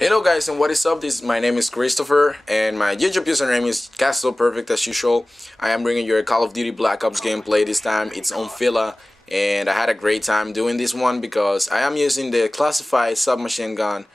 Hello guys and what is up? This my name is Christopher and my YouTube username is Casadorperfect as usual. I am bringing you a Call of Duty Black Ops gameplay this time. It's on Villa and I had a great time doing this one because I am using the classified submachine gun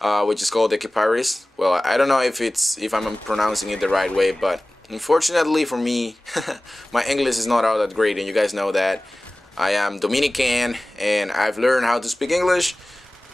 uh, which is called the Kiparis. Well, I don't know if it's if I'm pronouncing it the right way, but unfortunately for me, my English is not all that great and you guys know that. I am Dominican and I've learned how to speak English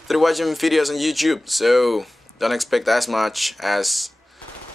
through watching videos on YouTube. So don't expect as much as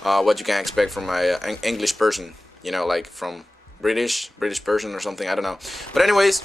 uh, what you can expect from my uh, English person. You know, like from British, British person or something. I don't know. But anyways,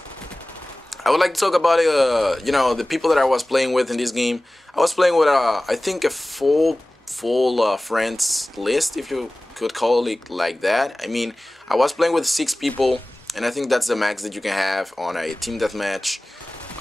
I would like to talk about uh, you know the people that I was playing with in this game. I was playing with uh, I think a full full uh, friends list, if you could call it like that. I mean, I was playing with six people, and I think that's the max that you can have on a team deathmatch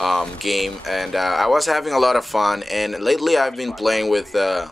um, game, and uh, I was having a lot of fun. And lately, I've been playing with uh,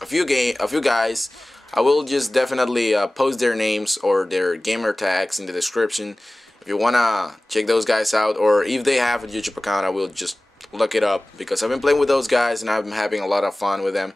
a few game, a few guys. I will just definitely uh, post their names or their gamer tags in the description. If you wanna check those guys out, or if they have a YouTube account, I will just look it up because I've been playing with those guys and I've been having a lot of fun with them.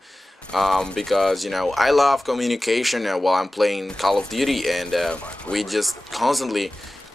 Um, because you know I love communication uh, while I'm playing Call of Duty, and uh, we just constantly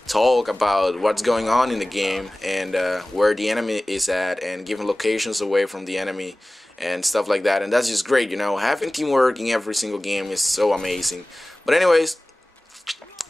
talk about what's going on in the game and uh, where the enemy is at and giving locations away from the enemy and stuff like that. And that's just great you know? Having teamwork in every single game is so amazing. But anyways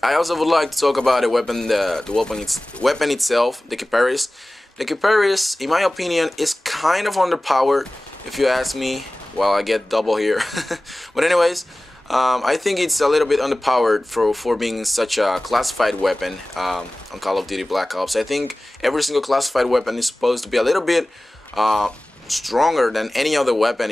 I also would like to talk about the weapon the, the weapon, it's, weapon itself the Kiparis the Kiparis in my opinion is kind of underpowered if you ask me. Well I get double here. But anyways um, I think it's a little bit underpowered for, for being such a classified weapon um, on Call of Duty Black Ops. I think every single classified weapon is supposed to be a little bit uh, stronger than any other weapon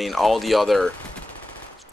in all the other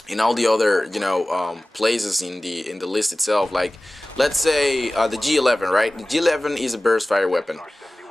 in all the other you know um, places in the in the list itself. Like let's say uh, the G11, right? The G11 is a burst fire weapon.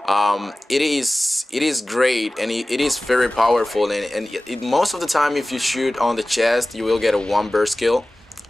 Um, it is it is great and it, it is very powerful and, and it, most of the time if you shoot on the chest you will get a one burst kill.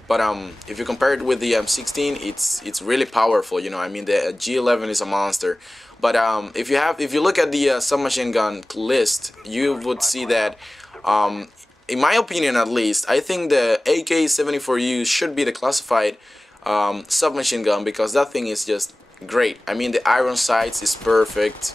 But um, if you compare it with the M16 it's it's really powerful you know I mean the uh, G11 is a monster. But um, if you have if you look at the uh, submachine gun list you would see that um, in my opinion at least I think the AK-74U should be the classified um, submachine gun because that thing is just great. I mean, the iron sights is perfect.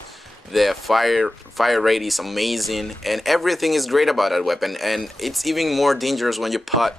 The fire fire rate is amazing, and everything is great about that weapon. And it's even more dangerous when you put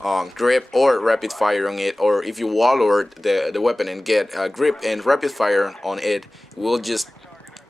um, grip or rapid fire on it, or if you warlord the the weapon and get a grip and rapid fire on it, will just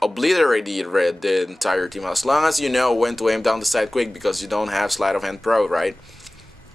obliterate the red the entire team. As long as you know when to aim down the sight quick, because you don't have sleight of hand pro, right?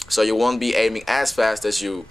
So you won't be aiming as fast as you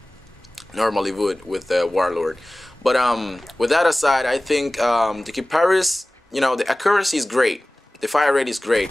normally would with the warlord. But um, with that aside, I think um, the Kiparis, you know, the accuracy is great, the fire rate is great,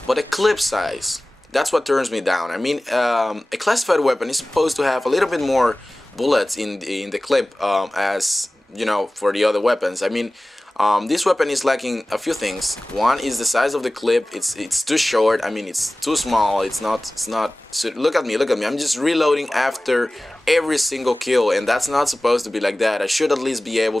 but the clip size, that's what turns me down. I mean, um, a classified weapon is supposed to have a little bit more bullets in the, in the clip um, as, you know, for the other weapons. I mean, um, this weapon is lacking a few things. One is the size of the clip. It's it's too short. I mean, it's too small. It's not. It's not. So look at me. Look at me. I'm just reloading after every single kill, and that's not supposed to be like that. I should at least be able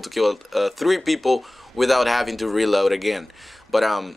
to kill uh, three people without having to reload again. But um,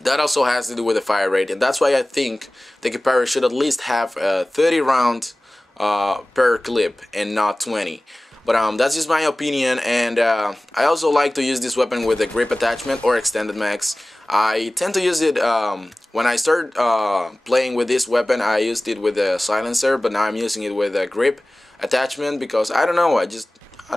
that also has to do with the fire rate, and that's why I think the Kipari should at least have uh, 30 rounds uh, per clip and not 20. But um, that's just my opinion, and uh, I also like to use this weapon with a grip attachment or extended mags. I tend to use it um, when I start uh, playing with this weapon. I used it with a silencer, but now I'm using it with a grip attachment because I don't know. I just I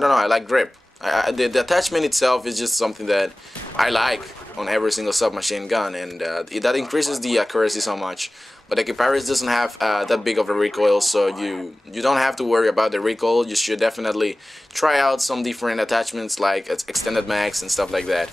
don't know. I like grip. I, the, the, attachment itself is just something that I like on every single submachine gun, and uh, it, that increases the accuracy so much. But the Kiparis doesn't have uh, that big of a recoil, so you you don't have to worry about the recoil. You should definitely try out some different attachments like extended mags and stuff like that.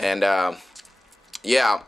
And uh, yeah,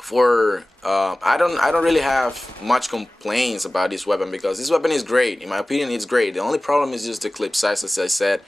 for uh, I don't I don't really have much complaints about this weapon because this weapon is great. In my opinion, it's great. The only problem is just the clip size, as I said,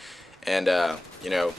and uh, you know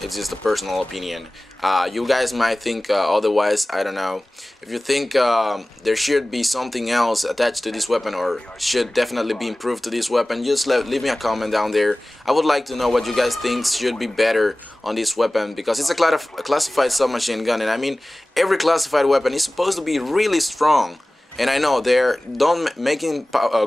it's just a personal opinion. Uh, you guys might think uh, otherwise, I don't know. If you think um, there should be something else attached to this weapon or should definitely be improved to this weapon, just let, leave me a comment down there. I would like to know what you guys think should be better on this weapon because it's a, cl a classified submachine gun and I mean every classified weapon is supposed to be really strong And I know they're don't making uh,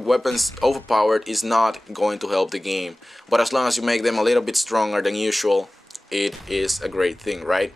weapons overpowered is not going to help the game, but as long as you make them a little bit stronger than usual, it is a great thing, right?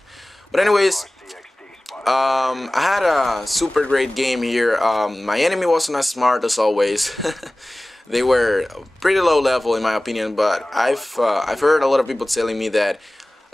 But anyways, um, I had a super great game here. Um, my enemy wasn't as smart as always. they were pretty low level in my opinion, but I've uh, I've heard a lot of people telling me that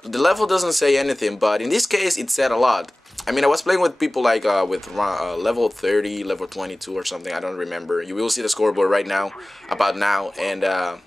the level doesn't say anything, but in this case it said a lot. I mean, I was playing with people like uh, with uh, level 30, level 22 or something. I don't remember. You will see the scoreboard right now, about now, and uh,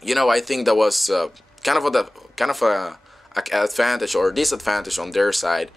you know, I think that was uh, kind of a kind of a, a, advantage or disadvantage on their side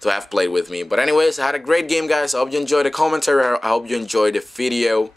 to have played with me. But anyways, I had a great game, guys. I hope you enjoyed the commentary. I hope you enjoyed the video.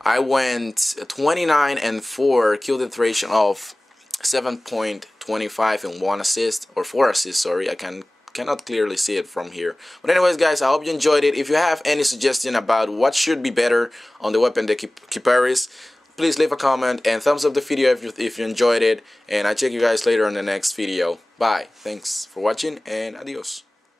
I went 29 and 4, kill death of 7.25 and 1 assist, or 4 assists, sorry. I can cannot clearly see it from here. But anyways guys, I hope you enjoyed it. If you have any suggestion about what should be better on the weapon the Kiparis, please leave a comment and thumbs up the video if you, if you enjoyed it. And I check you guys later on the next video. Bye. Thanks for watching and adios.